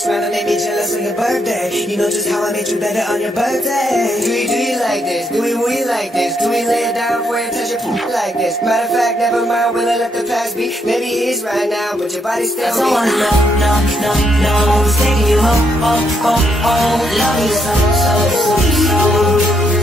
smile and made me jealous on your birthday. You know just how I made you better on your birthday. Do you, do you like this? Do we, we like this? Do we lay it down for you and touch your poop like this? Matter of fact, never mind, will I let the past be? Maybe it is right now, but your body still I don't wanna know, no, no, no Who's taking you home, home, home, home Love you so, so, so, so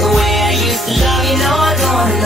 The way I used to love you, no I don't wanna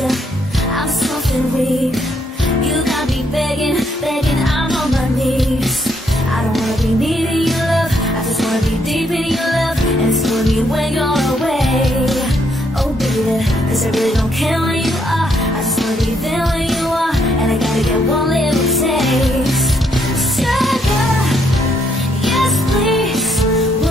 I'm something weak. You got me begging, begging. I'm on my knees. I don't wanna be needing your love. I just wanna be deep in your love, and it's me when you're away. Oh, baby, I really don't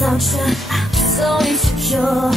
assumption I'm so insecure.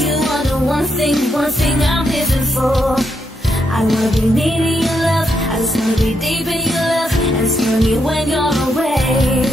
You are the one thing, one thing I'm living for. I wanna be needing your love I just wanna be deep in your love And it's gonna be when you're away.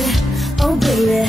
Oh baby.